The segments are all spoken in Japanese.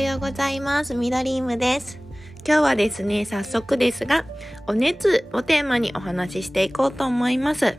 ようございます。ミドリームです。今日はですね、早速ですが、お熱をテーマにお話ししていこうと思います。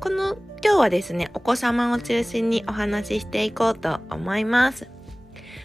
この今日はですね、お子様を中心にお話ししていこうと思います。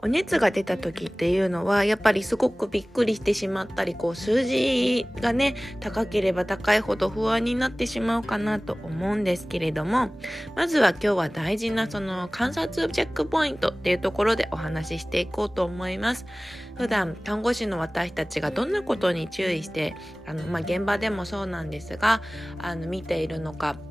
お熱が出た時っていうのはやっぱりすごくびっくりしてしまったりこう数字がね高ければ高いほど不安になってしまうかなと思うんですけれどもまずは今日は大事なその観察チェックポイントっていうところでお話ししていこうと思います。普段看護師の私たちがどんなことに注意してあの、まあ、現場でもそうなんですがあの見ているのか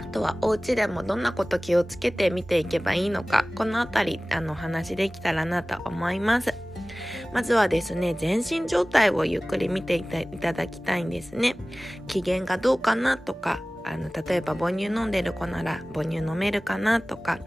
あとはお家でもどんなこと気をつけて見ていけばいいのか、このあたり、あの、話できたらなと思います。まずはですね、全身状態をゆっくり見ていただきたいんですね。機嫌がどうかなとか、あの、例えば母乳飲んでる子なら母乳飲めるかなとか、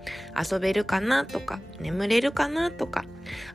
遊べるかなとか、眠れるかなとか、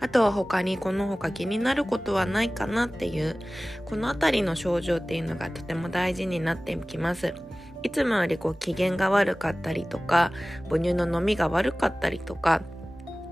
あとは他にこの他気になることはないかなっていう、このあたりの症状っていうのがとても大事になってきます。いつもよりこう機嫌が悪かったりとか母乳の飲みが悪かったりとか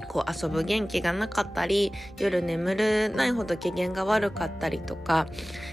こう遊ぶ元気がなかったり夜眠れないほど機嫌が悪かったりとか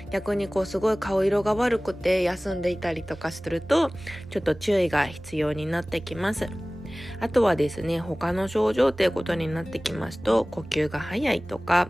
逆にこうすごい顔色が悪くて休んでいたりとかするとちょっと注意が必要になってきます。あとはですね、他の症状ということになってきますと、呼吸が早いとか、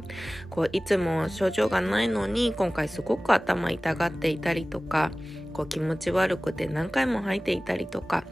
こういつも症状がないのに今回すごく頭痛がっていたりとか、こう気持ち悪くて何回も吐いていたりとか、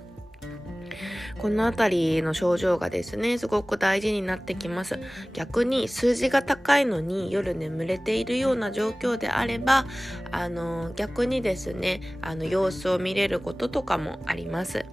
この辺りの症状がですね、すごく大事になってきます。逆に数字が高いのに夜眠れているような状況であれば、あの、逆にですね、あの、様子を見れることとかもあります。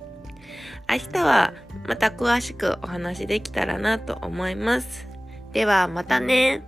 明日はまた詳しくお話できたらなと思います。ではまたね。